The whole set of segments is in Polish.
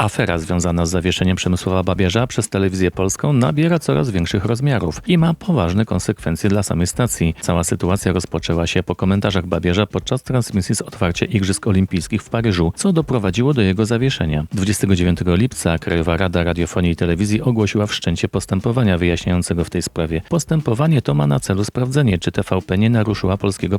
Afera związana z zawieszeniem Przemysława Babierza przez telewizję polską nabiera coraz większych rozmiarów i ma poważne konsekwencje dla samej stacji. Cała sytuacja rozpoczęła się po komentarzach Babierza podczas transmisji z otwarcia Igrzysk Olimpijskich w Paryżu, co doprowadziło do jego zawieszenia. 29 lipca Krajowa Rada Radiofonii i Telewizji ogłosiła wszczęcie postępowania wyjaśniającego w tej sprawie. Postępowanie to ma na celu sprawdzenie, czy TVP nie naruszyła polskiego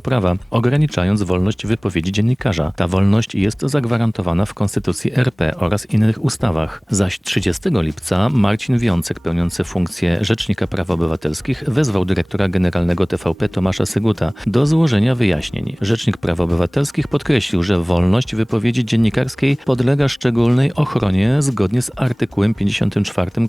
prawa, ograniczając wolność wypowiedzi dziennikarza. Ta wolność jest zagwarantowana w Konstytucji RP oraz innych ustawach. Zaś 30 lipca Marcin Wiącek, pełniący funkcję Rzecznika Praw Obywatelskich, wezwał dyrektora generalnego TVP Tomasza Syguta do złożenia wyjaśnień. Rzecznik Praw Obywatelskich podkreślił, że wolność wypowiedzi dziennikarskiej podlega szczególnej ochronie zgodnie z artykułem 54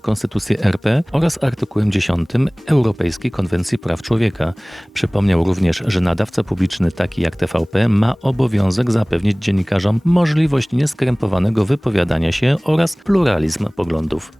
Konstytucji RP oraz artykułem 10 Europejskiej Konwencji Praw Człowieka. Przypomniał również, że nadawca publiczny taki jak TVP ma obowiązek zapewnić dziennikarzom możliwość nieskrępowanego wypowiadania się oraz pluralizm poglądów.